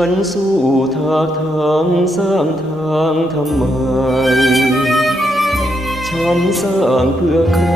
ฉันสู้ทากทางสร้างทางทำไม ฉันสร้างเพื่อใคร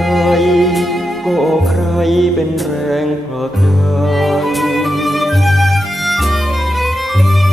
ก็ใครเป็นแรงผลักดัน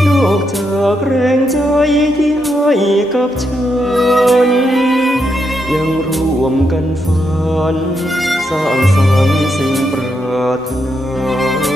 นอกจากแรงใจที่ให้กับฉัน ยังร่วมกันฝัน สร้างสรรค์สิ่งปรารถนา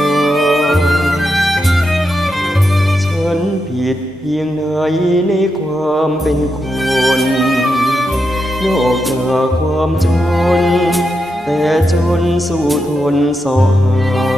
พียงไหนในความเป็นคนนอกจากความจน แต่จนสู้ทนสอหา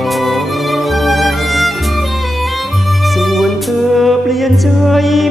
ส่วนเธอเปลี่ยนใจ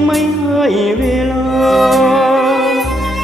ไม่ให้เวลา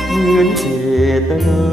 เหมือนเจตนา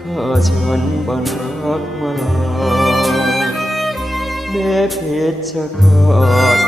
ฆ่าฉันบันรักมาลาแม้เพชรจะขาด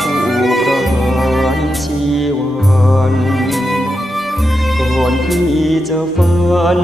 ัน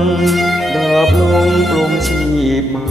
ดาบลงกลมชีพมา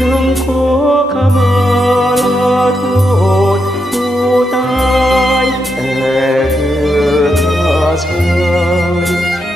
ยังขอขมาลาโทษผู้ตายแต่เธอถ้าชาย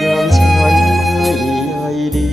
อย่างฉันไม่ใยดี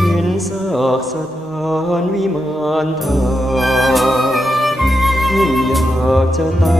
เห็นซากสถานวิมานทางยิ่งอยากจะตา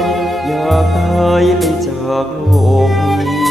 ย อยากตายไปจากโลกนี้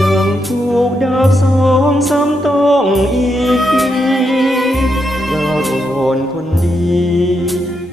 ดังถูกดาบสองซ้ำต้องอีกทีลาก่อนคนดี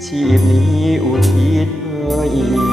ชีพนี้อุทิศให้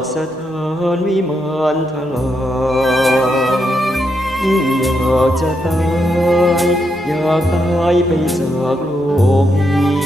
ากสถานวิมานทลายยิ่งอยากจะตาย อยากตายไปจากโลกนี้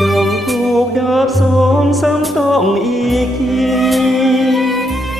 ดังถูกดาบสองซ้ำต้องอีกที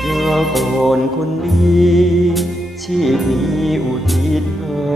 ลาก่อนคนดีชีพนี้อุทิศให้